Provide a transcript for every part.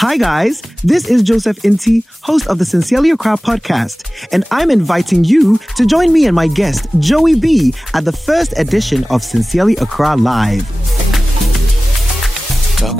Hi, guys. This is Joseph Inti, host of the Sincerely Accra podcast, and I'm inviting you to join me and my guest, Joey B, at the first edition of Sincerely Accra Live.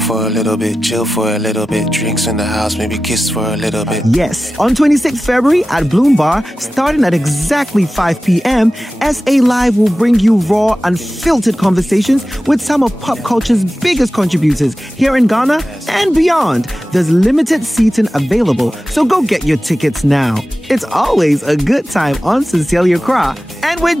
For a little bit, chill for a little bit, drinks in the house, maybe kiss for a little bit. Yes, on 26th February at Bloom Bar, starting at exactly 5 p.m., SA Live will bring you raw, unfiltered conversations with some of pop culture's biggest contributors here in Ghana and beyond. There's limited seating available, so go get your tickets now. It's always a good time on Sincerely Accra and with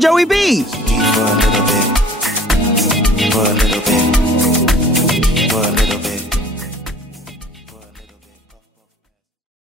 Joey B.